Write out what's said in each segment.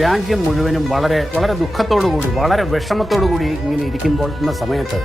രാജ്യം മുഴുവനും വളരെ വളരെ ദുഃഖത്തോടു കൂടി വളരെ വിഷമത്തോടു കൂടി ഇങ്ങനെ ഇരിക്കുമ്പോൾ എന്ന സമയത്ത്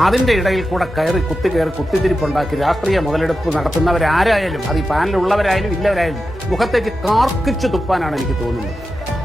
അതിന്റെ ഇടയിൽ കൂടെ കയറി കുത്തി കയറി കുത്തിത്തിരിപ്പുണ്ടാക്കി രാഷ്ട്രീയ മുതലെടുപ്പ് നടത്തുന്നവരാരായാലും അത് ഈ പാനലുള്ളവരായാലും ഇല്ലവരായാലും മുഖത്തേക്ക് കാർക്കിച്ചു തുപ്പാനാണ് എനിക്ക് തോന്നുന്നത്.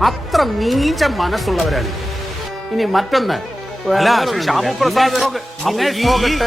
അത്ര നീച മനസ്സുള്ളവരാണ് ഇനി മറ്റൊന്ന് അല്ല. ശ്യാമു പ്രസാദ്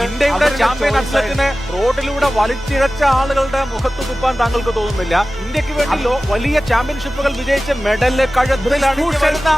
ഇന്ത്യയുടെ ചാമ്പ്യൻ അത്ലറ്റിനെ റോഡിലൂടെ വലിച്ചിഴച്ച ആളുകളുടെ മുഖത്ത് കുപ്പാൻ താങ്കൾക്ക് തോന്നുന്നില്ല. ഇന്ത്യയ്ക്ക് വേണ്ടി വലിയ ചാമ്പ്യൻഷിപ്പുകൾ വിജയിച്ച മെഡൽ കഴുത്തിലണിഞ്ഞു വരുന്ന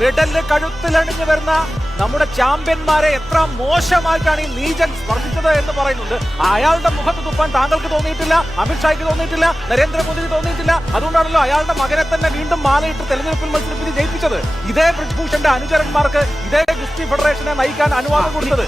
മെഡൽ കഴുത്തിലണിഞ്ഞു വരുന്ന നമ്മുടെ ചാമ്പ്യന്മാരെ എത്ര മോശമായിട്ടാണ് ഈ നീജൻ സ്പർശിച്ചത് എന്ന് പറയുന്നുണ്ട്. അയാളുടെ മുഖത്ത് തുപ്പാൻ താങ്കൾക്ക് തോന്നിയിട്ടില്ല അമിത്ഷായ്ക്ക് തോന്നിയിട്ടില്ല നരേന്ദ്രമോദിക്ക് തോന്നിയിട്ടില്ല. അതുകൊണ്ടാണല്ലോ അയാളുടെ മകനെ തന്നെ വീണ്ടും മാലയിട്ട് തെരഞ്ഞെടുപ്പിൽ മത്സരിപ്പിച്ച് ജയിപ്പിച്ചത്. ഇതേ ബ്രിജ്ഭൂഷന്റെ അനുചരന്മാർക്ക് ഇതേ ഗുസ്തി ഫെഡറേഷനെ നയിക്കാൻ അനുവാദം കൊടുത്തത്.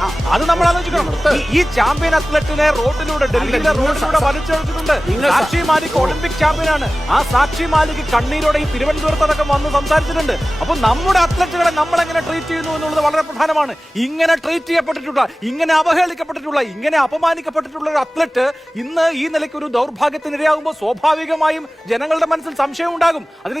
അത് നമ്മൾ ആലോചിക്കണം. ഈ- ചാമ്പ്യൻ അത്ലറ്റിനെ റോഡിലൂടെ ഡൽഹിയിലെ റോഡിലൂടെ വലിച്ചെടുത്തിട്ടുണ്ട് സാക്ഷി മാലിക് ഒളിമ്പിക് ചാമ്പ്യനാണ് ആ സാക്ഷി മാലിക് കണ്ണീരോടെ ഈ തിരുവനന്തപുരത്ത് അടക്കം വന്ന് സംസാരിച്ചിട്ടുണ്ട്. അപ്പൊ നമ്മുടെ അത്ലറ്റുകളെ നമ്മൾ എങ്ങനെ ട്രീറ്റ് ചെയ്യുന്നു എന്നുള്ളത് വളരെ പ്രധാനമാണ്. ഇങ്ങനെ ട്രീറ്റ് ചെയ്യപ്പെട്ടിട്ടുള്ള ഇങ്ങനെ അവഹേളിക്കപ്പെട്ടിട്ടുള്ള ഇങ്ങനെ അപമാനിക്കപ്പെട്ടിട്ടുള്ള ഒരു അത്ലറ്റ് ഇന്ന് ഈ നിലയ്ക്ക് ഒരു ദൗർഭാഗ്യത്തിനിരയാകുമ്പോൾ സ്വാഭാവികമായും ജനങ്ങളുടെ മനസ്സിൽ സംശയം ഉണ്ടാകും. അതിന്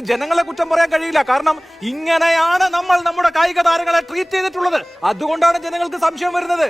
ജനങ്ങളെ കുറ്റം പറയാൻ കഴിയില്ല. കാരണം ഇങ്ങനെയാണ് നമ്മൾ നമ്മുടെ കായിക താരങ്ങളെ ട്രീറ്റ് ചെയ്തിട്ടുള്ളത്. അതുകൊണ്ടാണ് ജനങ്ങൾക്ക് സംശയം വരുന്നത്.